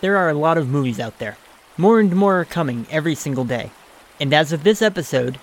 There are a lot of movies out there. More and more are coming every single day. And as of this episode,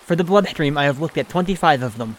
for the Bloodstream, I have looked at 25 of them.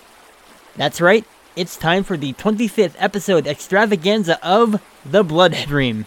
That's right, it's time for the 25th episode extravaganza of The Bloodstream.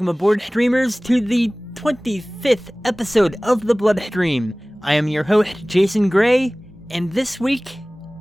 Welcome aboard, streamers, to the 25th episode of The Bloodstream. I am your host, Jason Gray, and this week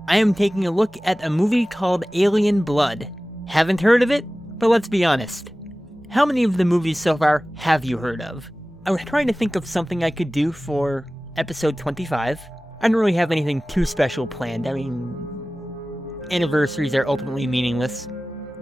I am taking a look at a movie called Alien Blood. Haven't heard of it, but let's be honest. How many of the movies so far have you heard of? I was trying to think of something I could do for episode 25. I don't really have anything too special planned. I mean, anniversaries are ultimately meaningless.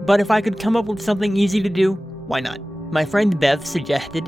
But if I could come up with something easy to do, why not? My friend Bev suggested,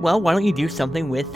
well, why don't you do something with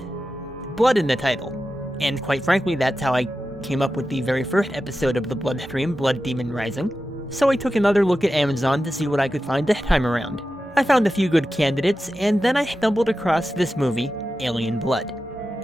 blood in the title? And quite frankly, that's how I came up with the very first episode of the Bloodstream, Blood Demon Rising. So I took another look at Amazon to see what I could find this time around. I found a few good candidates, and then I stumbled across this movie, Alien Blood.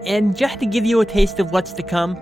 And just to give you a taste of what's to come,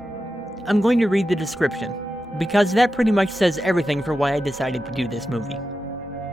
I'm going to read the description, because that pretty much says everything for why I decided to do this movie.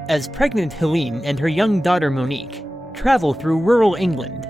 As pregnant Helene and her young daughter Monique travel through rural England,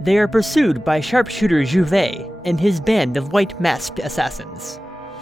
they are pursued by sharpshooter Jouvet and his band of white masked assassins.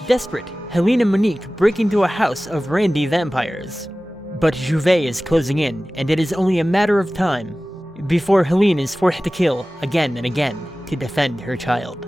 Desperate, Helene and Monique break into a house of randy vampires. But Jouvet is closing in, and it is only a matter of time before Helene is forced to kill again and again to defend her child.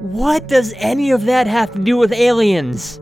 What does any of that have to do with aliens?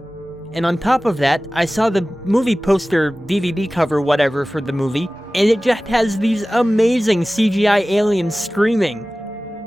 And on top of that, I saw the movie poster, DVD cover, whatever, for the movie, and it just has these amazing CGI aliens screaming.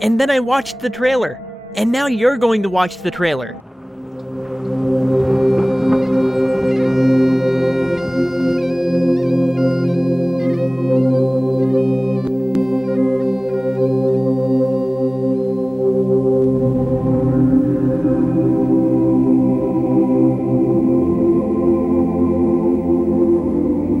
And then I watched the trailer, and now you're going to watch the trailer.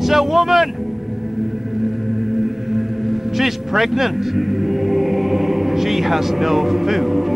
It's a woman! She's pregnant. She has no food.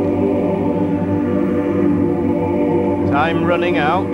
Time running out.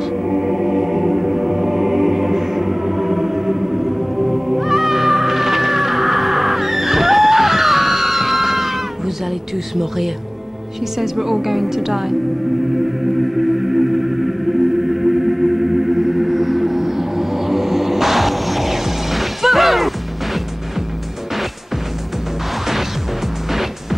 Vous allez tous mourir. She says we're all going to die.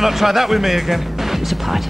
Better not try that with me again. It was a party.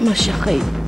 Ma chérie. Something's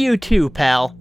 you too, pal.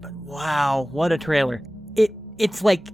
But wow, what a trailer. It it's like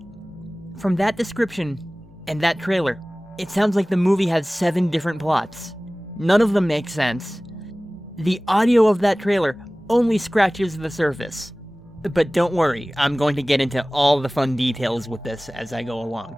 from that description and that trailer, it sounds like the movie has seven different plots. None of them make sense. The audio of that trailer only scratches the surface. But don't worry, I'm going to get into all the fun details with this as I go along.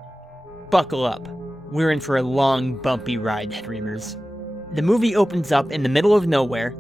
Buckle up. We're in for a long, bumpy ride, dreamers. The movie opens up in the middle of nowhere,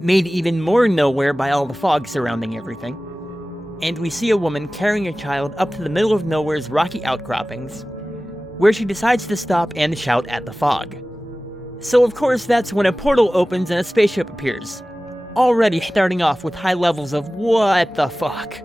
made even more nowhere by all the fog surrounding everything, and we see a woman carrying a child up to the middle of nowhere's rocky outcroppings, where she decides to stop and shout at the fog. So, of course, that's when a portal opens and a spaceship appears, already starting off with high levels of what the fuck.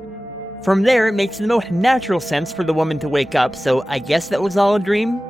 From there, it makes the most natural sense for the woman to wake up, so I guess that was all a dream?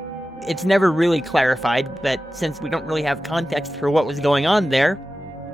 It's never really clarified, but since we don't really have context for what was going on there,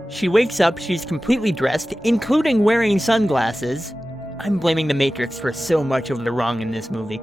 she wakes up, she's completely dressed, including wearing sunglasses. I'm blaming the Matrix for so much of the wrong in this movie.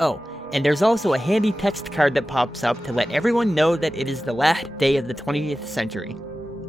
Oh, and there's also a handy text card that pops up to let everyone know that it is the last day of the 20th century.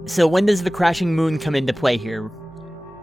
So when does the crashing moon come into play here?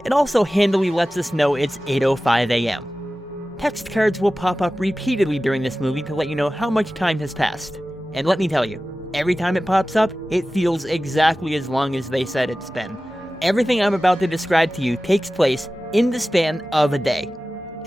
It also handily lets us know it's 8:05 a.m. Text cards will pop up repeatedly during this movie to let you know how much time has passed. And let me tell you, every time it pops up, it feels exactly as long as they said it's been. Everything I'm about to describe to you takes place in the span of a day.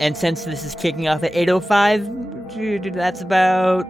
And since this is kicking off at 8:05, that's about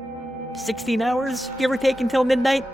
16 hours, give or take until midnight.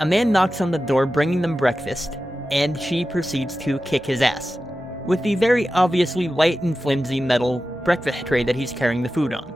A man knocks on the door bringing them breakfast, and she proceeds to kick his ass with the very obviously light and flimsy metal breakfast tray that he's carrying the food on.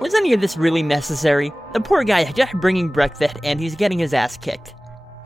Was any of this really necessary? The poor guy just bringing breakfast and he's getting his ass kicked.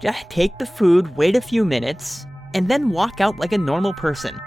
Just take the food, wait a few minutes, and then walk out like a normal person.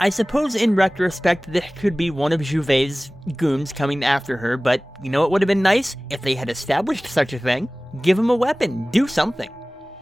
I suppose in retrospect this could be one of Jouvet's goons coming after her, but you know it would have been nice if they had established such a thing. Give him a weapon, do something.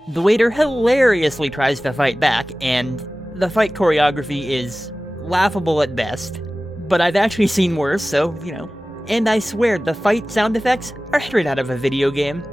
The waiter hilariously tries to fight back, and the fight choreography is laughable at best, but I've actually seen worse, so, you know. And I swear, the fight sound effects are straight out of a video game.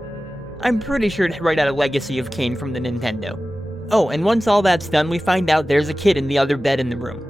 I'm pretty sure it's right out of Legacy of Kain from the Nintendo. Oh, and once all that's done, we find out there's a kid in the other bed in the room.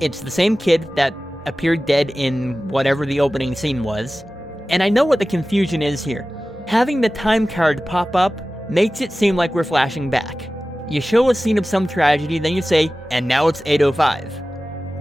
It's the same kid that appeared dead in whatever the opening scene was. And I know what the confusion is here. Having the time card pop up makes it seem like we're flashing back. You show a scene of some tragedy, then you say, and now it's 805.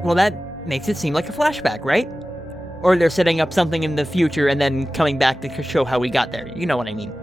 Well, that makes it seem like a flashback, right? Or they're setting up something in the future and then coming back to show how we got there. You know what I mean.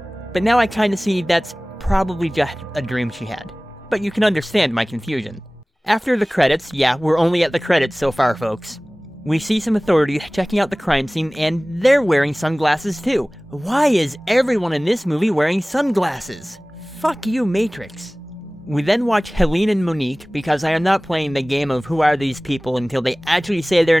But now I kind of see that's probably just a dream she had. But you can understand my confusion. After the credits, yeah, we're only at the credits so far, folks. We see some authorities checking out the crime scene, and they're wearing sunglasses too. Why is everyone in this movie wearing sunglasses? Fuck you, Matrix. We then watch Helene and Monique because I am not playing the game of who are these people until they actually say their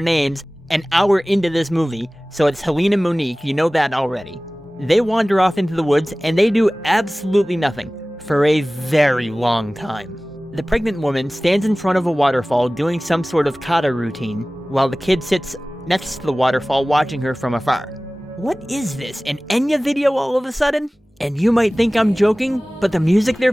names an hour into this movie, so it's Helene and Monique, you know that already. They wander off into the woods and they do absolutely nothing for a very long time. The pregnant woman stands in front of a waterfall doing some sort of kata routine, while the kid sits next to the waterfall watching her from afar. What is this, an Enya video all of a sudden? And you might think I'm joking, but the music they're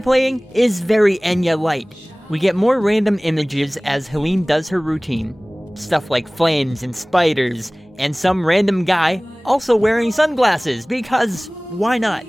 playing is very Enya light. We get more random images as Helene does her routine. Stuff like flames and spiders, and some random guy also wearing sunglasses because why not?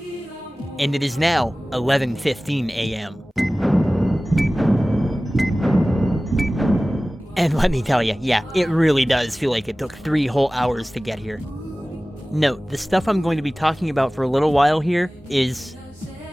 And it is now 11:15 a.m. And let me tell you, yeah, it really does feel like it took 3 whole hours to get here. Note, the stuff I'm going to be talking about for a little while here is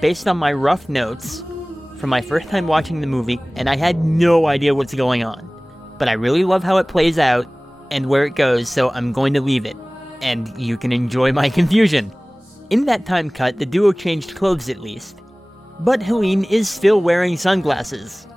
based on my rough notes from my first time watching the movie, and I had no idea what's going on. But I really love how it plays out and where it goes, so I'm going to leave it, and you can enjoy my confusion. In that time cut, the duo changed clothes at least, but Helene is still wearing sunglasses.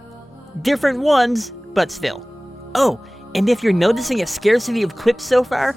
Different ones, but still. Oh, and if you're noticing a scarcity of clips so far,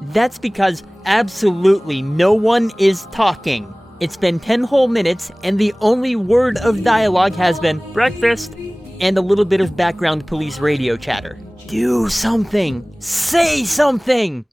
that's because absolutely no one is talking. It's been 10 whole minutes, and the only word of dialogue has been breakfast and a little bit of background police radio chatter. Do something! Say something!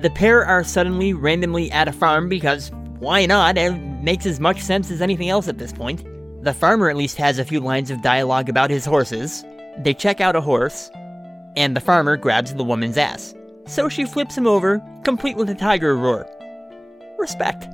The pair are suddenly randomly at a farm because why not? It makes as much sense as anything else at this point. The farmer at least has a few lines of dialogue about his horses. They check out a horse, and the farmer grabs the woman's ass. So she flips him over, complete with a tiger roar. Respect.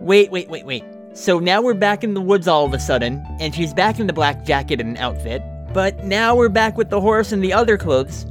Wait, wait, wait, wait. So now we're back in the woods all of a sudden, and she's back in the black jacket and outfit, but now we're back with the horse and the other clothes.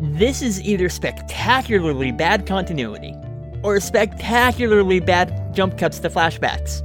This is either spectacularly bad continuity, or spectacularly bad jump cuts to flashbacks.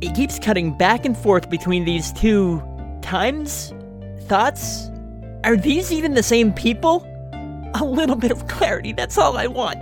It keeps cutting back and forth between these two times? Thoughts? Are these even the same people? A little bit of clarity, that's all I want.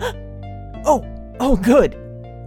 oh, oh, good.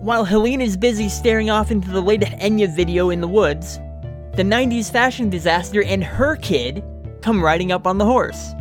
While Helene is busy staring off into the latest Enya video in the woods, the 90s fashion disaster and her kid come riding up on the horse.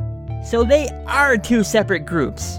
So they are two separate groups.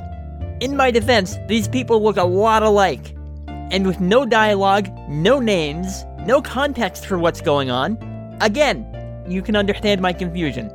In my defense, these people look a lot alike. And with no dialogue, no names, no context for what's going on, again, you can understand my confusion.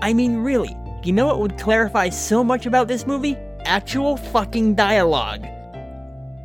I mean, really, you know what would clarify so much about this movie? Actual fucking dialogue.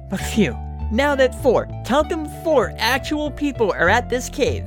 But phew, now that four, count them four actual people are at this cave,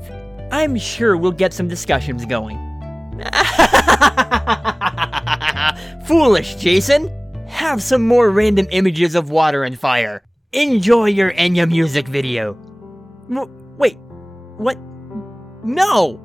I'm sure we'll get some discussions going. Foolish, Jason! Have some more random images of water and fire. Enjoy your Enya music video. Wait, what? No!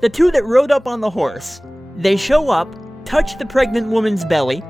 The two that rode up on the horse, they show up, touch the pregnant woman's belly,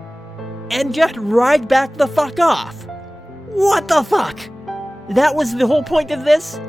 and just ride back the fuck off. What the fuck? That was the whole point of this?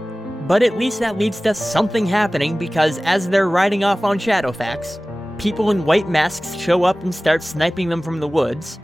But at least that leads to something happening because as they're riding off on Shadowfax, people in white masks show up and start sniping them from the woods,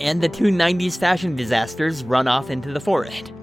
and the two 90s fashion disasters run off into the forest.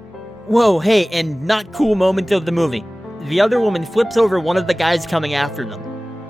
Whoa, hey, and not cool moment of the movie. The other woman flips over one of the guys coming after them,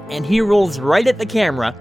and he rolls right at the camera,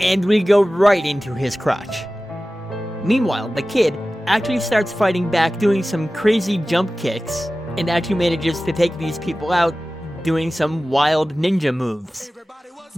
and we go right into his crotch. Meanwhile, the kid actually starts fighting back, doing some crazy jump kicks, and actually manages to take these people out, doing some wild ninja moves.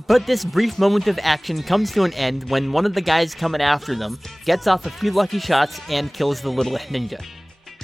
But this brief moment of action comes to an end when one of the guys coming after them gets off a few lucky shots and kills the little ninja.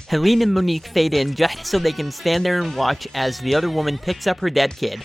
Helene and Monique fade in just so they can stand there and watch as the other woman picks up her dead kid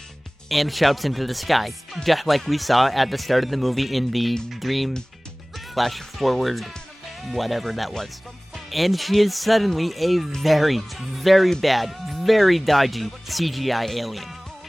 and shouts into the sky, just like we saw at the start of the movie in the dream flash forward, whatever that was. And she is suddenly a very, very bad, very dodgy CGI alien.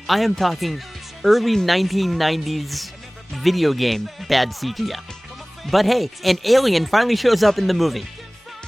I am talking early 1990s video game bad CGI. But hey, an alien finally shows up in the movie.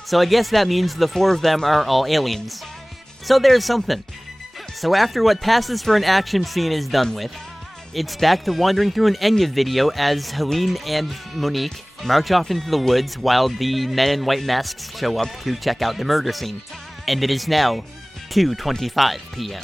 So I guess that means the four of them are all aliens. So there's something. So after what passes for an action scene is done with, it's back to wandering through an Enya video as Helene and Monique march off into the woods while the men in white masks show up to check out the murder scene. And it is now 2:25 p.m.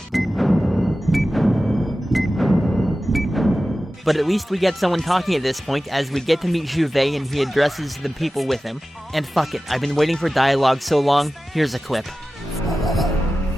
But at least we get someone talking at this point as we get to meet Jouvet and he addresses the people with him. And fuck it, I've been waiting for dialogue so long, here's a clip.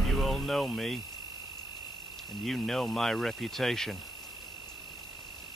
You all know me, and you know my reputation.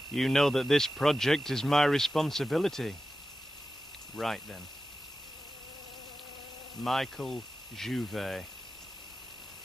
You know that this project is my responsibility. Right then. Michael Jouvet.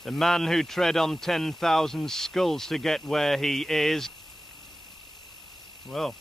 The man who tread on 10,000 skulls to get where he is. Well,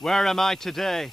where am I today?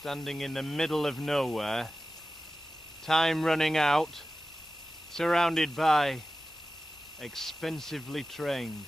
Standing in the middle of nowhere, time running out, surrounded by expensively trained,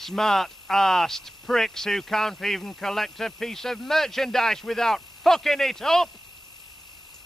smart arsed pricks who can't even collect a piece of merchandise without fucking it up.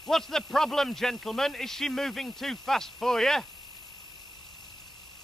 What's the problem, gentlemen? Is she moving too fast for you?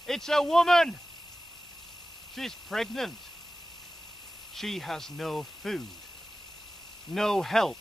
It's a woman. She's pregnant. She has no food, no help,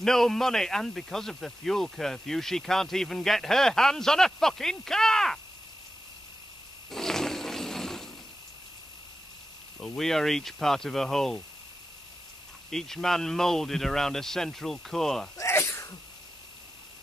no money, and because of the fuel curfew, she can't even get her hands on a fucking car! Well, we are each part of a whole. Each man moulded around a central core.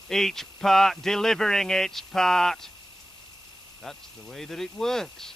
Each part delivering its part. That's the way that it works.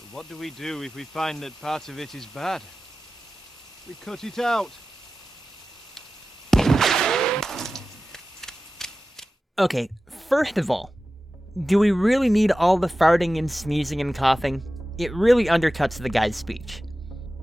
But what do we do if we find that part of it is bad? We cut it out. Okay, first of all, do we really need all the farting and sneezing and coughing? It really undercuts the guy's speech.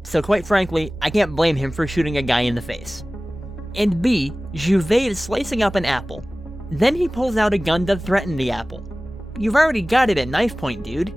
So, quite frankly, I can't blame him for shooting a guy in the face. And B, Jouvet is slicing up an apple. Then he pulls out a gun to threaten the apple. You've already got it at knife point, dude.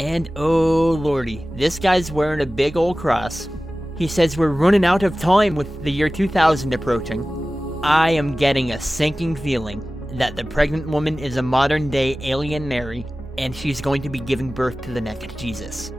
And oh lordy, this guy's wearing a big old cross. He says we're running out of time with the year 2000 approaching. I am getting a sinking feeling that the pregnant woman is a modern day alien Mary, and she's going to be giving birth to the next Jesus.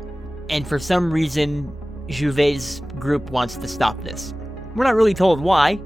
And for some reason, Jouvet's group wants to stop this. We're not really told why.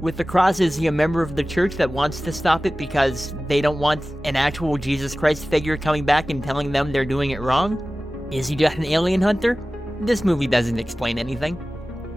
With the cross, is he a member of the church that wants to stop it because they don't want an actual Jesus Christ figure coming back and telling them they're doing it wrong? Is he just an alien hunter? This movie doesn't explain anything.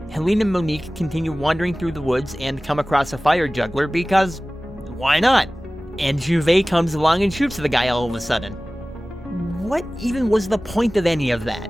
Helene and Monique continue wandering through the woods and come across a fire juggler because why not? And Jouvet comes along and shoots the guy all of a sudden. What even was the point of any of that?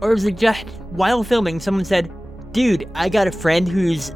Or is it just, while filming, someone said, Dude, I got a friend who's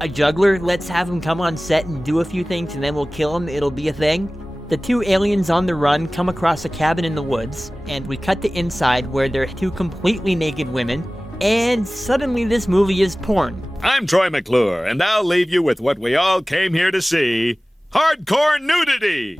a juggler, let's have him come on set and do a few things and then we'll kill him, it'll be a thing? The two aliens on the run come across a cabin in the woods, and we cut to inside where there are two completely naked women, and suddenly this movie is porn. I'm Troy McClure, and I'll leave you with what we all came here to see hardcore nudity!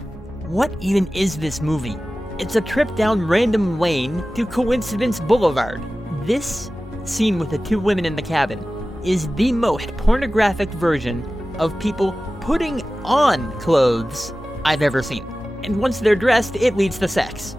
What even is this movie? It's a trip down random lane to Coincidence Boulevard. This scene with the two women in the cabin is the most pornographic version of people putting on clothes I've ever seen. And once they're dressed, it leads to sex.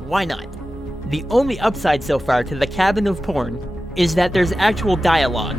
Why not? The only upside so far to the cabin of porn is that there's actual dialogue.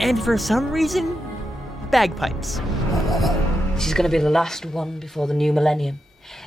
And for some reason, bagpipes. Going to be the last one before the new millennium.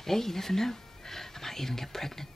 Hey, you never know. Might even get pregnant.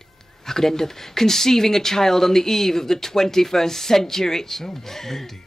I could end up conceiving a child on the eve of the 21st century. So what? Big deal.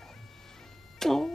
Oh,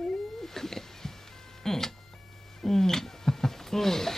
come here. To mm. mm. mm.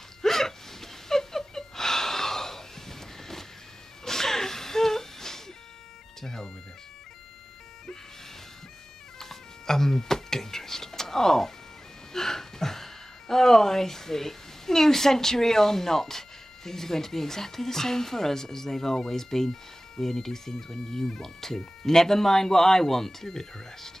Century or not, things are going to be exactly the same for us as they've always been. We only do things when you want to. Never mind what I want. Give it a rest.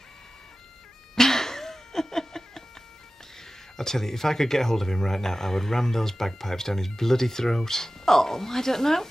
I'll tell you, if I could get hold of him right now, I would ram those bagpipes down his bloody throat. Oh, I don't know.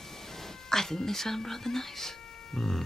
I think they sound rather nice. Hmm.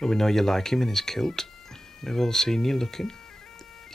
Well, we know you like him in his kilt. We've all seen you looking.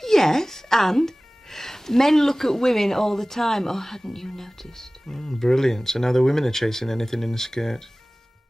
Yes, and men look at women all the time. Oh, hadn't you noticed? Mm, brilliant. So now the women are chasing anything in a skirt.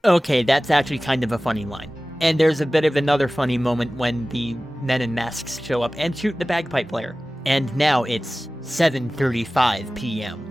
Okay, that's actually kind of a funny line. And there's a bit of another funny moment when the men in masks show up and shoot the bagpipe player. And now it's 7:35 p.m.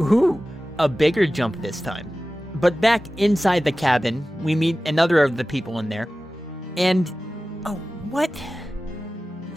Ooh, a bigger jump this time. But back inside the cabin, we meet another of the people in there. And oh, what?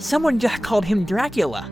Someone just called him Dracula.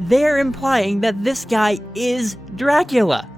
They're implying that this guy is Dracula.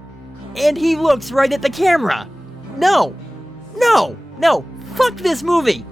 And he looks right at the camera. No. No. No. Fuck this movie.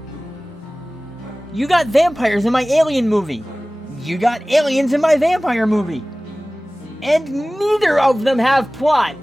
You got vampires in my alien movie. You got aliens in my vampire movie. And neither of them have plot.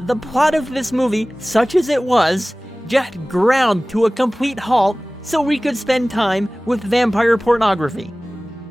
The plot of this movie, such as it was, just ground to a complete halt so we could spend time with vampire pornography.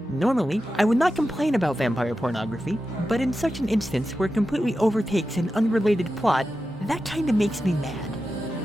Normally, I would not complain about vampire pornography, but in such an instance where it completely overtakes an unrelated plot, that kinda makes me mad.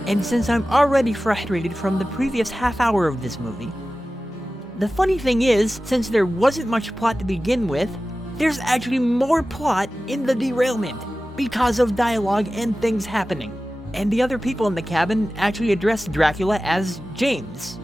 And since I'm already frustrated from the previous half hour of this movie, the funny thing is, since there wasn't much plot to begin with, there's actually more plot in the derailment because of dialogue and things happening. And the other people in the cabin actually address Dracula as James.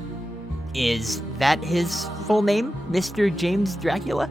Is that his full name, Mr. James Dracula?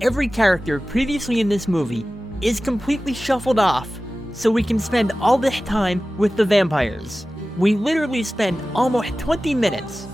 Every character previously in this movie is completely shuffled off so we can spend all this time with the vampires. We literally spend almost 20 minutes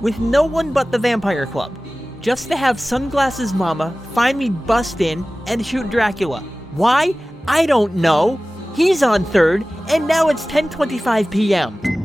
with no one but the Vampire Club, just to have Sunglasses Mama finally bust in and shoot Dracula. Why? I don't know. He's on third, and now it's 10:25 p.m.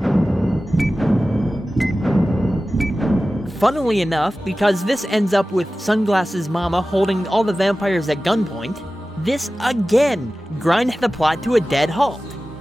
Funnily enough, because this ends up with Sunglasses Mama holding all the vampires at gunpoint, this again grinds the plot to a dead halt.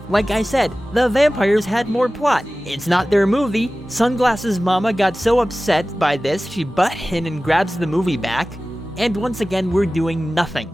Like I said, the vampires had more plot. It's not their movie. Sunglasses Mama got so upset by this, she butt in and grabs the movie back. And once again, we're doing nothing.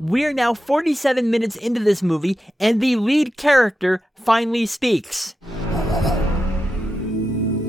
We're now 47 minutes into this movie, and the lead character finally speaks.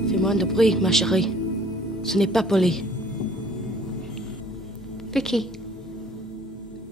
Fais moins de bruit, ma chérie. Ce n'est pas poli. Vicky.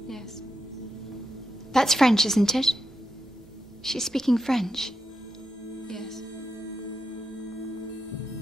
Yes. That's French, isn't it? She's speaking French. Yes.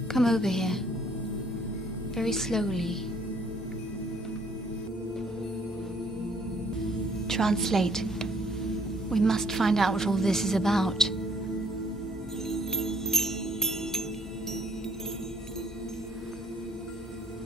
Come over here. Very slowly. Translate. We must find out what all this is about.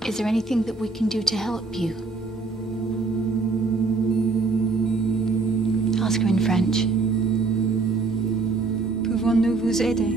Is there anything that we can do to help you? Ask her in French. Pouvons-nous vous aider?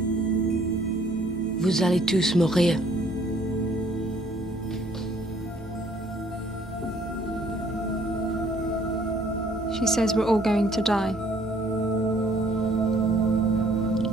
Vous allez tous mourir. She says we're all going to die.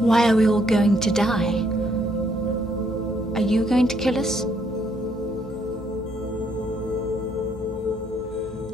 Why are we all going to die? Are you going to kill us?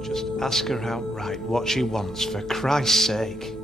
Just ask her outright what she wants, for Christ's sake.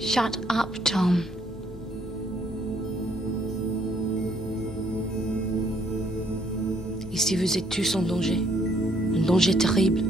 Shut up, Tom. Ici, vous êtes tous en danger. Un danger terrible.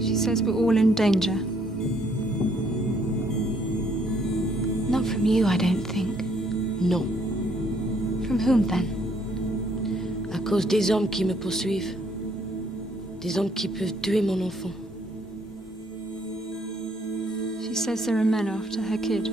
She says we're all in danger. Not from you, I don't think. No. From whom then? À cause des hommes qui me poursuivent. Des hommes qui peuvent tuer mon enfant. She says there are men after her kid.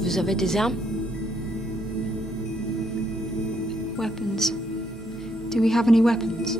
Vous avez des armes Weapons. Do we have any weapons?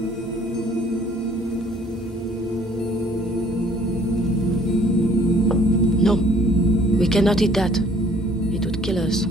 No. We cannot eat that. It would kill us.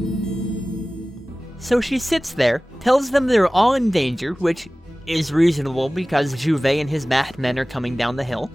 So she sits there, tells them they're all in danger, which is reasonable because Jouvet and his masked men are coming down the hill.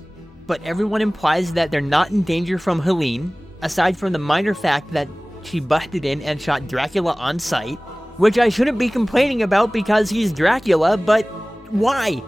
But everyone implies that they're not in danger from Helene, aside from the minor fact that she busted in and shot Dracula on sight, which I shouldn't be complaining about because he's Dracula, but why?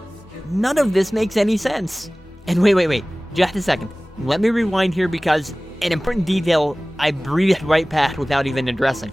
None of this makes any sense. And wait, wait, wait, just a second. Let me rewind here because an important detail I breezed right past without even addressing.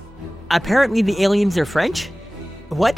Apparently, the aliens are French? What?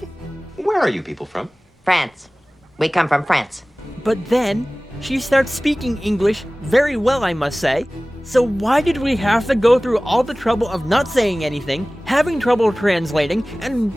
Where are you people from? France. We come from France. But then, she starts speaking English very well, I must say. So why did we have to go through all the trouble of not saying anything, having trouble translating, and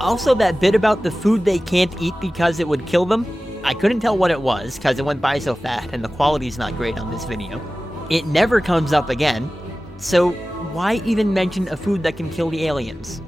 also that bit about the food they can't eat because it would kill them? I couldn't tell what it was because it went by so fast and the quality's not great on this video. It never comes up again. So why even mention a food that can kill the aliens?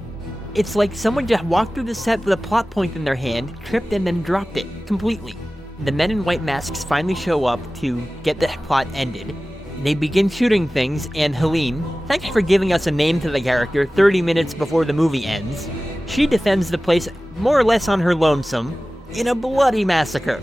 It's like someone just walked through the set with a plot point in their hand, tripped and then dropped it completely. The men in white masks finally show up to get the plot ended. They begin shooting things, and Helene, thanks for giving us a name to the character 30 minutes before the movie ends, she defends the place more or less on her lonesome in a bloody massacre.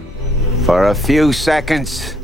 For a few seconds,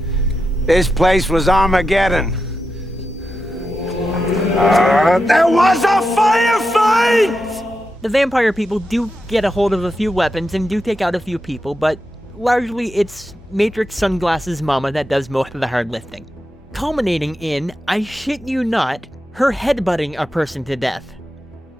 this place was Armageddon. Uh, there was a firefight! The vampire people do get a hold of a few weapons and do take out a few people, but largely it's Matrix Sunglasses Mama that does most of the hard lifting. Culminating in, I shit you not, her headbutting a person to death.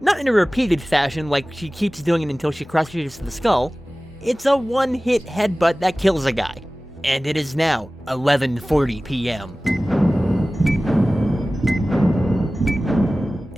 Not in a repeated fashion like she keeps doing it until she crushes the skull. It's a one-hit headbutt that kills a guy. And it is now 11:40 p.m.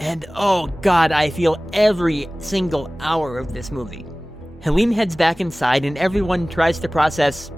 And oh god, I feel every single hour of this movie. Helene heads back inside, and everyone tries to process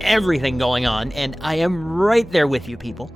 everything going on, and I am right there with you, people.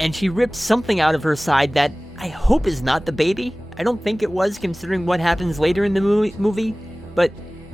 And she rips something out of her side that I hope is not the baby. I don't think it was, considering what happens later in the movie, but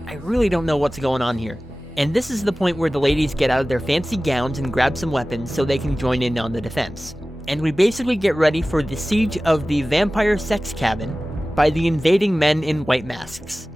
I really don't know what's going on here. And this is the point where the ladies get out of their fancy gowns and grab some weapons so they can join in on the defense. And we basically get ready for the siege of the vampire sex cabin by the invading men in white masks.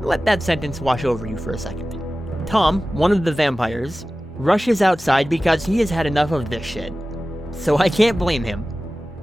Let that sentence wash over you for a second. Tom, one of the vampires, rushes outside because he has had enough of this shit. So I can't blame him.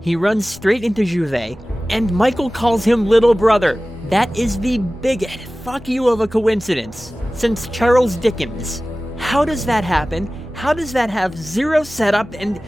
He runs straight into Jouvet, and Michael calls him little brother. That is the biggest fuck you of a coincidence since Charles Dickens. How does that happen? How does that have zero setup and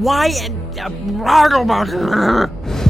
why and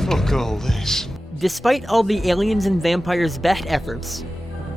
Fuck all this. Despite all the aliens and vampires' best efforts,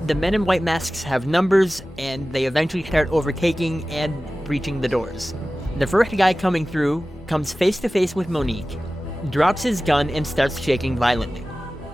the men in white masks have numbers and they eventually start overtaking and breaching the doors. The first guy coming through comes face to face with Monique, drops his gun, and starts shaking violently.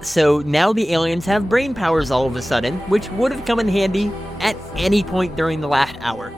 So now the aliens have brain powers all of a sudden, which would have come in handy at any point during the last hour.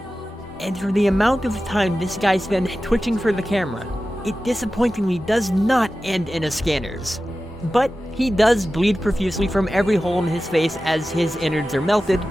And for the amount of time this guy spent twitching for the camera, it disappointingly does not end in a scanner's. But he does bleed profusely from every hole in his face as his innards are melted,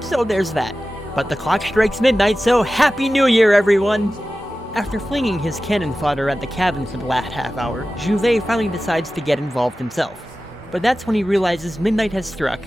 so there's that. But the clock strikes midnight, so Happy New Year, everyone! After flinging his cannon fodder at the cabin for the last half hour, Jouvet finally decides to get involved himself. But that's when he realizes midnight has struck,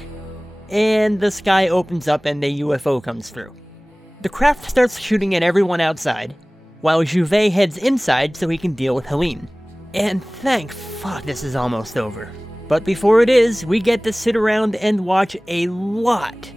and the sky opens up and a UFO comes through. The craft starts shooting at everyone outside, while Jouvet heads inside so he can deal with Helene. And thank fuck this is almost over. But before it is, we get to sit around and watch a lot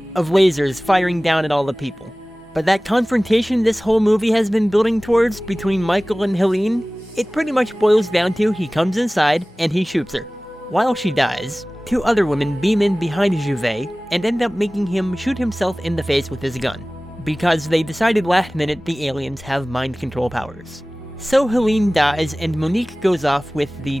of lasers firing down at all the people. But that confrontation this whole movie has been building towards between Michael and Helene, it pretty much boils down to he comes inside and he shoots her. While she dies, two other women beam in behind Jouvet and end up making him shoot himself in the face with his gun, because they decided last minute the aliens have mind control powers. So Helene dies and Monique goes off with the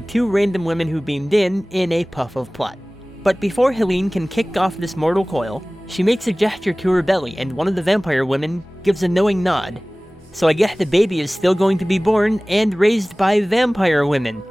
two random women who beamed in in a puff of plot. But before Helene can kick off this mortal coil, she makes a gesture to her belly and one of the vampire women gives a knowing nod. So I guess the baby is still going to be born and raised by vampire women.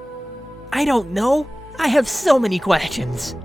I don't know. I have so many questions.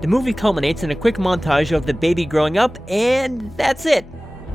The movie culminates in a quick montage of the baby growing up, and that's it.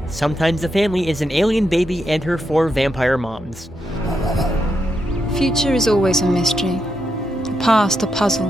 Sometimes the family is an alien baby and her four vampire moms. Future is always a mystery, the past a puzzle.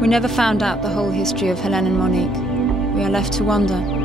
We never found out the whole history of Helene and Monique. We are left to wonder.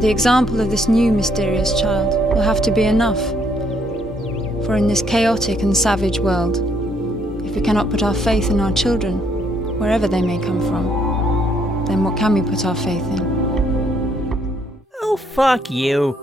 The example of this new mysterious child will have to be enough. For in this chaotic and savage world, if we cannot put our faith in our children, wherever they may come from, then what can we put our faith in? Oh, fuck you.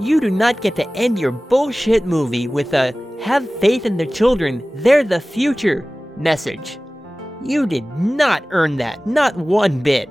You do not get to end your bullshit movie with a have faith in the children, they're the future message. You did not earn that, not one bit.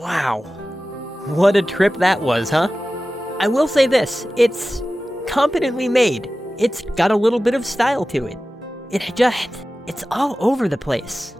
Wow. What a trip that was, huh? I will say this it's competently made. It's got a little bit of style to it. It just, it's all over the place.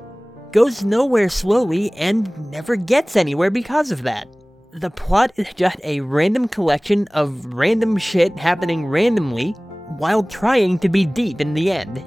Goes nowhere slowly and never gets anywhere because of that. The plot is just a random collection of random shit happening randomly while trying to be deep in the end,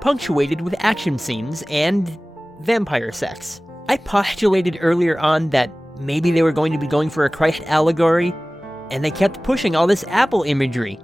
punctuated with action scenes and vampire sex. I postulated earlier on that maybe they were going to be going for a Christ allegory, and they kept pushing all this Apple imagery.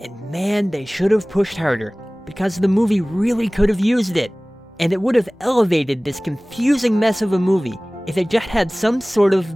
And man, they should have pushed harder, because the movie really could have used it. And it would have elevated this confusing mess of a movie if it just had some sort of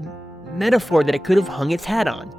metaphor that it could have hung its hat on.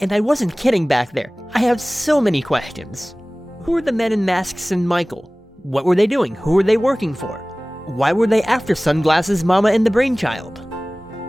And I wasn't kidding back there. I have so many questions. Who are the men in masks and Michael? What were they doing? Who were they working for? Why were they after Sunglasses Mama and the Brainchild?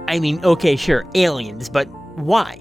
I mean, okay, sure, aliens, but why?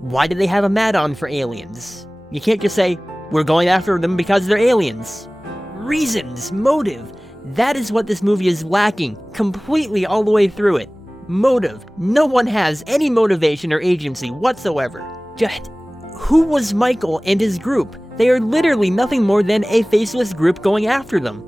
Why do they have a mat on for aliens? You can't just say, we're going after them because they're aliens. Reasons, motive. That is what this movie is lacking completely all the way through it. Motive. No one has any motivation or agency whatsoever. Just, who was Michael and his group? They are literally nothing more than a faceless group going after them.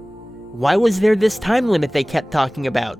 Why was there this time limit they kept talking about?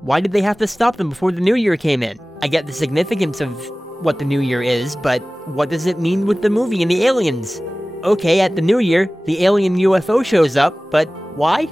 Why did they have to stop them before the new year came in? I get the significance of what the new year is, but what does it mean with the movie and the aliens? Okay, at the new year, the alien UFO shows up, but why?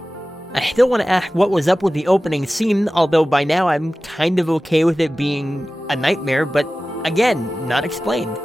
I still want to ask what was up with the opening scene, although by now I'm kind of okay with it being a nightmare, but again, not explained.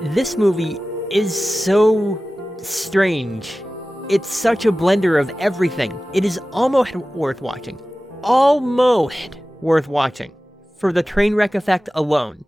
This movie is so strange. It's such a blender of everything. It is almost worth watching. Almost worth watching. For the train wreck effect alone.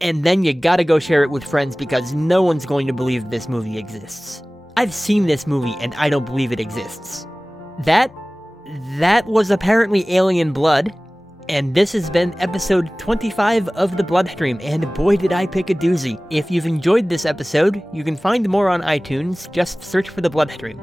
And then you gotta go share it with friends because no one's going to believe this movie exists. I've seen this movie and I don't believe it exists. That that was apparently alien blood, and this has been episode 25 of The Bloodstream, and boy did I pick a doozy. If you've enjoyed this episode, you can find more on iTunes, just search for The Bloodstream.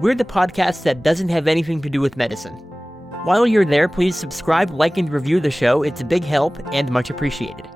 We're the podcast that doesn't have anything to do with medicine. While you're there, please subscribe, like, and review the show, it's a big help and much appreciated.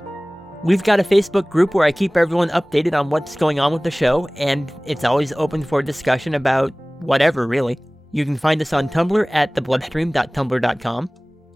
We've got a Facebook group where I keep everyone updated on what's going on with the show, and it's always open for discussion about whatever, really. You can find us on Tumblr at thebloodstream.tumblr.com.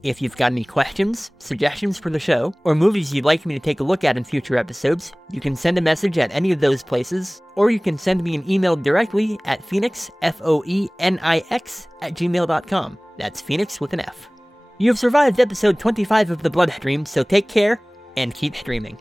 If you've got any questions, suggestions for the show, or movies you'd like me to take a look at in future episodes, you can send a message at any of those places, or you can send me an email directly at phoenix, F O E N I X, at gmail.com. That's Phoenix with an F. You have survived episode 25 of The Bloodstream, so take care and keep streaming.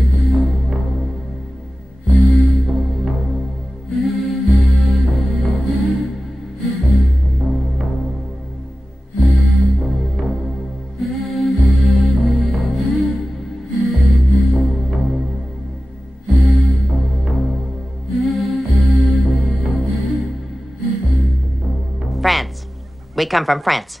Come from France.